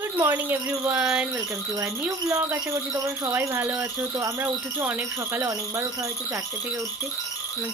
Good morning everyone welcome to our new blog আশা করছি তোমরা সবাই ভালো আছো। তো আমরা উঠেছি অনেক সকালে, অনেকবার ওঠা হয়েছে, চারটে থেকে উঠছি।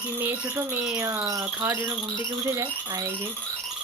কি মেয়ে, ছোটো মেয়ে খাওয়ার জন্য ঘুম থেকে উঠে যায়। আর এই যে,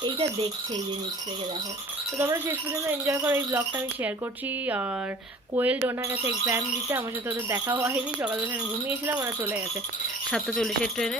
এইটা দেখছে, এই যে নিচ থেকে, দেখো। তো তোমরা শেষ পর্যন্ত এনজয় করো এই ব্লগটা আমি শেয়ার করছি। আর কোয়েল ডোনার কাছে এক্সাম দিতে, আমার সাথে ওদের দেখাও হয়নি। সকালবেলা আমি ঘুমিয়েছিলাম, ওরা চলে গেছে। সাতটা চল্লিশের ট্রেনে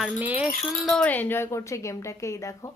আর মেয়ে সুন্দর এনজয় করছে গেমটাকে এই দেখো।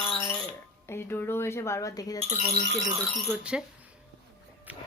আর এই ডোডো এসে বারবার দেখে যাচ্ছে বনুকে ডোডো? কী করছে?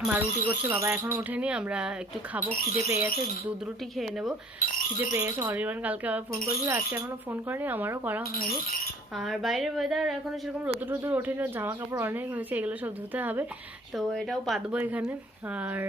মা রুটি করছে, বাবা এখনও ওঠেনি, আমরা একটু খাব, খিদে পেয়ে গেছে, দুধ রুটি খেয়ে নেব। খিদে পেয়ে গেছে অনির্বাণ কালকে আবার ফোন করেছিল, আজকে এখনও ফোন করেনি, আমারও করা হয়নি। আর বাইরের ওয়েদার এখনও সেরকম রোদুর রোদুর ওঠেনি জামা কাপড় অনেক হয়েছে, এগুলো সব ধুতে হবে, তো এটাও পাতবো এখানে। আর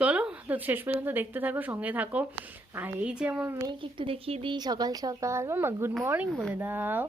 চলো, তো শেষ পর্যন্ত দেখতে থাকো, সঙ্গে থাকো। আর এই যে আমার মেয়েকে একটু দেখিয়ে দিই, সকাল সকাল মা গুড মর্নিং বলে দাও।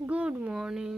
গুড মর্নিং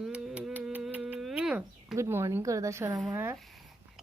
গুড মর্নিং করে দাও সোনামা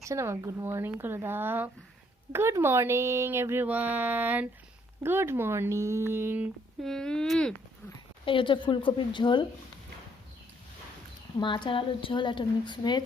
সোনামা গুড মর্নিং করে দাও good morning everyone good morning এই হচ্ছে ফুলকপির ঝোল। মাছ আর আলুর ঝোল, একটা মিক্স ভেজ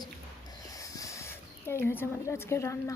এই হয়েছে আমাদের আজকে রান্না।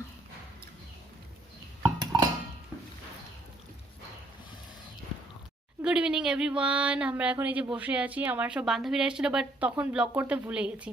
গুড ইভিনিং এভরিওয়ান আমরা এখন এই যে বসে আছি, আমার সব বান্ধবীরা এসেছিল বাট তখন ব্লগ করতে ভুলে গেছি।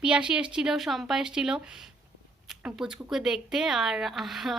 পিয়াসি এসেছিল, শম্পা এসেছিল, পুচকুকে দেখতে, আর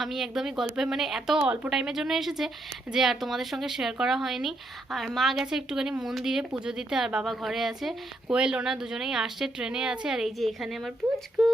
আমি একদমই গল্পে মানে এত অল্প টাইমের জন্য এসেছে যে আর তোমাদের সঙ্গে শেয়ার করা হয়নি। আর মা গেছে একটুখানি মন্দিরে পুজো দিতে, আর বাবা ঘরে আছে। কোয়েল ওনা দুজনেই আসছে, ট্রেনে আছে, আর এই যে এখানে আমার পুচকু,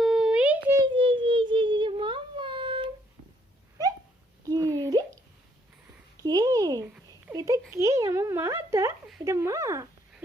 এই যে এই যে, এই যে, এই যে, এই যে, মামা কে রে কে এটা কে আমার মাটা এটা মা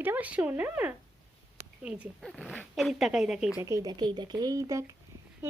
এটা আমার সোনা। মা এই যে, এদিক তাকাই দেখ, এই দেখ এই দেখ এই দেখ এই দেখ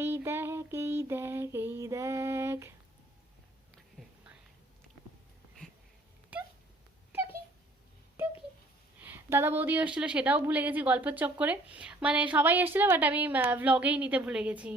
এই দেখ এই দেখ এই দেখ। দাদা বৌদি এসেছিল, সেটাও ভুলে গেছি গল্পের চক্করে। মানে সবাই এসেছিল বাট আমি ভ্লগেই নিতে ভুলে গেছি।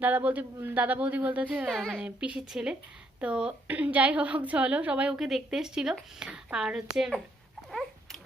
দাদা বলতে দাদা বৌদি বলতে হচ্ছে মানে পিসির ছেলে। তো, যাই হোক, চলো, সবাই ওকে দেখতে এসেছিল। আর হচ্ছে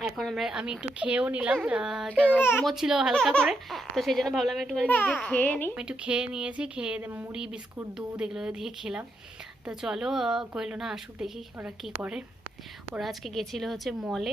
এখন আমরা আমি একটু খেয়েও নিলাম আহ, ঘুমোচ্ছিল হালকা করে। তো সেই জন্য ভাবলাম একটুখানি নিজে খেয়ে নিই। একটু খেয়ে নিয়েছি খেয়ে মুড়ি বিস্কুট দুধ এগুলো দিয়ে খেলাম। তো চলো কইলো না আসুক দেখি ওরা কি করে। ওরা আজকে গেছিল হচ্ছে মলে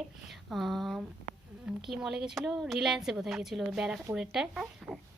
কি মলে গেছিল? রিলায়েন্সে কোথায় গেছিল ব্যারাকপুরেরটায়।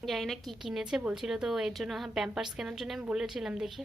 জানি না কী কিনেছে বলছিল তো এর জন্য হ্যাঁ প্যাম্পার্স কেনার জন্য আমি বলেছিলাম দেখি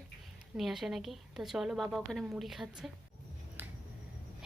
নিয়ে আসে নাকি। তো চলো বাবা ওখানে মুড়ি খাচ্ছে।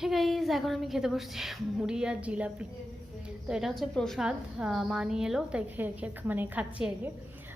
হে গাইজ এখন আমি খেতে বসছি মুড়ি আর জিলাপি। তো এটা হচ্ছে প্রসাদ মা নিয়ে এলো তাই খেয়ে মানে খাচ্ছি আর কি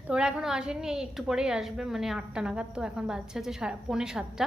তো ওরা এখনও আসেনি একটু পরেই আসবে মানে আটটা নাগাদ তো এখন বাচ্চা হচ্ছে পৌনে সাতটা।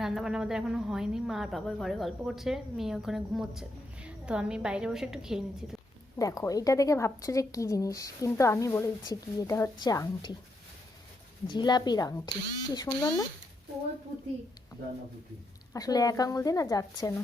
রান্না বান্না আমাদের এখনও হয়নি মা আর বাবা ঘরে গল্প করছে মেয়ে ওখানে ঘুমোচ্ছে। তো আমি বাইরে বসে একটু খেয়ে নিচ্ছি। তো দেখো এটা দেখে ভাবছ যে কি জিনিস কিন্তু আমি বলে দিচ্ছি কি এটা হচ্ছে আংটি। জিলাপির আংটি। কি সুন্দর না? আসলে এক আঙুল দিয়ে না যাচ্ছে না।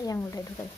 এই আঙুলটাই ঢুকাই।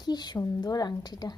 কি সুন্দর আংটিটা।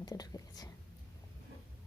এটা ঢুকে গেছে।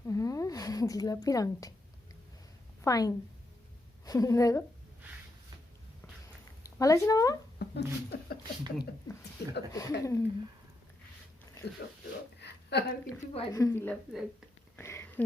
হুম জিলাপির আংটি। ফাইন। দেখো। ভালো আছে না বাবা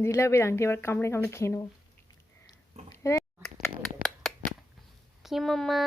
জিলাপির আংটি এবার কামড়ে কামড়ে খেয়ে নেব। কি মামা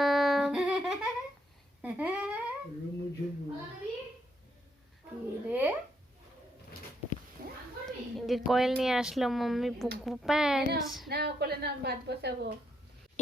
যে কয়েল নিয়ে আসলো মাম্মি পুকু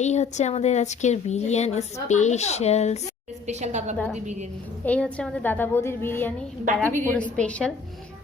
এই হচ্ছে আমাদের আজকের বিরিয়ানি স্পেশাল স্পেশাল দাদা বিরিয়ানি। এই হচ্ছে আমাদের দাদা বৌদির বিরিয়ানি ব্যারাকপুর স্পেশাল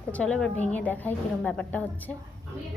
তো চলো এবার ভেঙে দেখাই কিরম ব্যাপারটা হচ্ছে।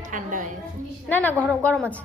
ঠান্ডা হয়ে গেছে। না না গরম গরম আছে।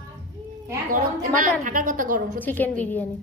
গরম না মাটন। থাকার কথা গরম চিকেন বিরিয়ানি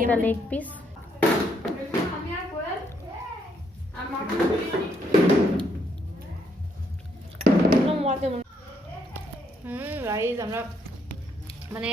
একটা লেগ পিস হুম রাইস আমরা মানে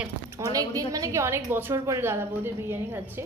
অনেক দিন মানে কি অনেক বছর পরে দাদা বৌদির বিরিয়ানি খাচ্ছি।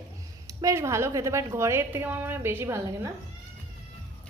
বেশ ভালো খেতে বাট ঘরের থেকে আমার মনে হয় বেশি ভালো লাগে না?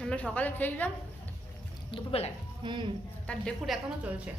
আমরা সকালে খেয়েছিলাম দুপুরবেলায়। হুম তার ডেপুট এখনও চলছে।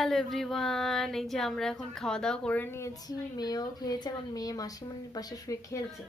হ্যালো এভরিওয়ান এই যে আমরা এখন খাওয়া দাওয়া করে নিয়েছি। মেয়েও খেয়েছে এখন মেয়ে মাসিমণির পাশে শুয়ে খেলছে।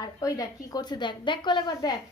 আর ওই দেখ কি করছে দেখ দেখ কলা কর দেখ।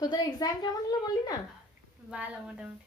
তোদের এক্সাম কেমন হলো বললি না? ভালো মোটামুটি।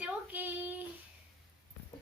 টুকি।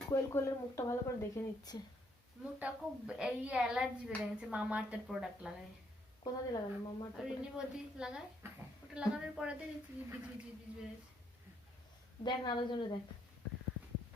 কোয়েল কোয়েলের মুখটা ভালো করে দেখে নিচ্ছে। মুখটা খুব এই অ্যালার্জি বেড়ে গেছে মামা আর্থের প্রোডাক্ট লাগায়। কোথা দিয়ে লাগালি মাম্মা আর রিনি বদি লাগায়। ওটা লাগানোর পরে দেখি বিজ বিজ বিজ বিজ বেড়েছে দেখ না আলোচনা দেখ।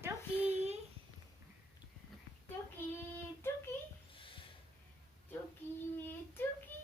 টুকি টুকি টুকি টুকি টুকি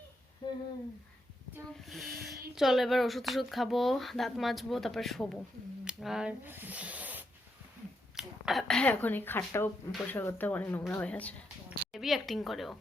চলো এবার ওষুধ ওষুধ খাব দাঁত মাজবো তারপর শোবো। আর এখন এই খাটটাও পরিষ্কার করতে অনেক নোংরা হয়ে আছে। হেভি অ্যাক্টিং করে ও।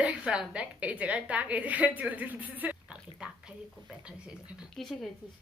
দেখ না দেখ এই জায়গায় টাক এই জায়গায় চুল চুলতেছে কালকে টাক খাইয়ে খুব ব্যথা হয়েছে এই জায়গাটা কিসে খেয়েছিস?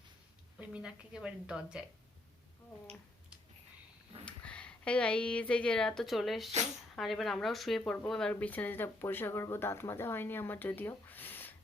ওই মীনাক্ষীকে বাড়ির দরজায়। হ্যাঁ এই যে রাত তো চলে এসছে। আর এবার আমরাও শুয়ে পড়ব এবার বিছানা যেটা পরিষ্কার করব দাঁত মাজা হয়নি আমার যদিও।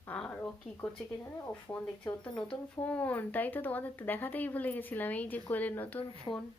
আর ও কি করছে কি জানে? ও ফোন দেখছে। ওর তো নতুন ফোন তাই তো তোমাদের তো দেখাতেই ভুলে গেছিলাম। এই যে কোয়েলের নতুন ফোন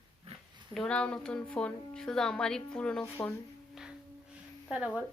ডোরাও নতুন ফোন শুধু আমারই পুরনো ফোন তাই না বল,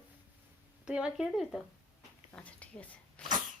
তুই আমার কিনে দিবি তো? আচ্ছা ঠিক আছে।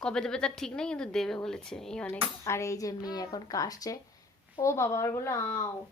কবে দেবে তার ঠিক নেই, কিন্তু দেবে বলেছে। এই অনেক। আর এই যে মেয়ে এখন কাশছে। ও বাবা, আর বলল, আও।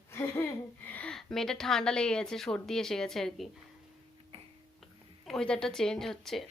মেয়েটা ঠান্ডা লেগে গেছে, সর্দি এসে গেছে আর কি। ওয়েদারটা চেঞ্জ হচ্ছে।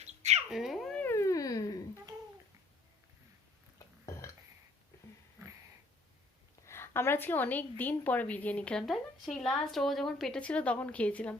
আমরা আজকে অনেক দিন পরে বিরিয়ানি খেলাম, তাই না? সেই লাস্ট ও যখন পেটে ছিল তখন খেয়েছিলাম।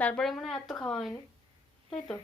তারপরে মনে হয় এত খাওয়া হয়নি, তাই তো?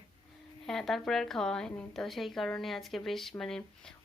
হ্যাঁ তারপরে আর খাওয়া হয়নি। তো সেই কারণে আজকে বেশ মানে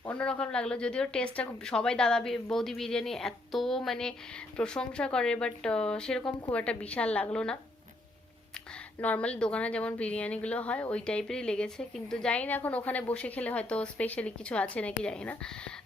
অন্যরকম লাগল, যদিও টেস্টটা খুব, সবাই দাদা বৌদি বিরিয়ানি এত মানে প্রশংসা করে বাট সেরকম খুব একটা বিশাল লাগল না। নর্মালি দোকানে যেমন বিরিয়ানিগুলো হয়, ওই টাইপেরই লেগেছে, কিন্তু জানি না এখন ওখানে বসে খেলে হয়তো স্পেশালি কিছু আছে নাকি, জানি না।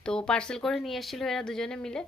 তো পার্সেল করে নিয়ে এসেছিল এরা দুজনে মিলে।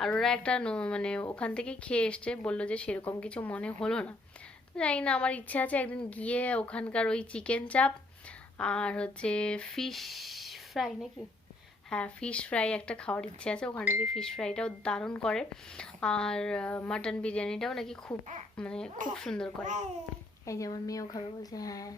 আর ওরা একটা মানে ওখান থেকেই খেয়ে এসছে, বলল যে সেরকম কিছু মনে হলো না। জানি না, আমার ইচ্ছে আছে একদিন গিয়ে ওখানকার ওই চিকেন চাপ আর হচ্ছে ফিশ ফ্রাই নাকি? হ্যাঁ ফিশ ফ্রাই একটা খাওয়ার ইচ্ছে আছে, ওখানে নাকি ফিশ ফ্রাইটাও দারুণ করে। আর মাটন বিরিয়ানিটাও নাকি খুব মানে খুব সুন্দর করে। এই যে আমার মেয়েও খাবে, বলছে হ্যাঁ।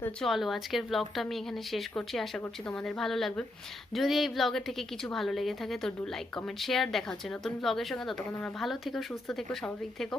তো চলো, আজকের ব্লগটা আমি এখানে শেষ করছি। আশা করছি তোমাদের ভালো লাগবে। যদি এই ব্লগের থেকে কিছু ভালো লেগে থাকে, তো ডু লাইক কমেন্ট শেয়ার দেখা হচ্ছে নতুন ব্লগের সঙ্গে। ততক্ষণ তোমরা ভালো থেকো, সুস্থ থেকো, স্বাভাবিক থেকো।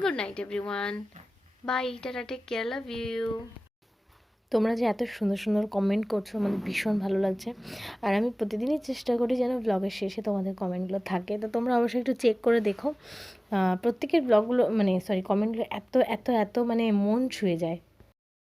Good night everyone bye tata take care love you তোমরা যে এত সুন্দর সুন্দর কমেন্ট করছ আমাদের ভীষণ ভালো লাগছে। আর আমি প্রতিদিনই চেষ্টা করি যেন ব্লগের শেষে তোমাদের কমেন্টগুলো থাকে। তো তোমরা অবশ্যই একটু চেক করে দেখো। প্রত্যেকের ব্লগগুলো মানে সরি কমেন্টগুলো এত এত এত মানে মন ছুঁয়ে যায়।